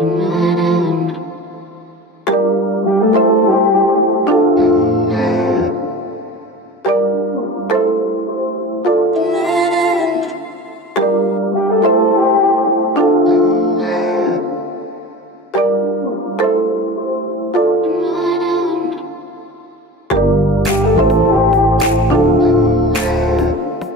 Música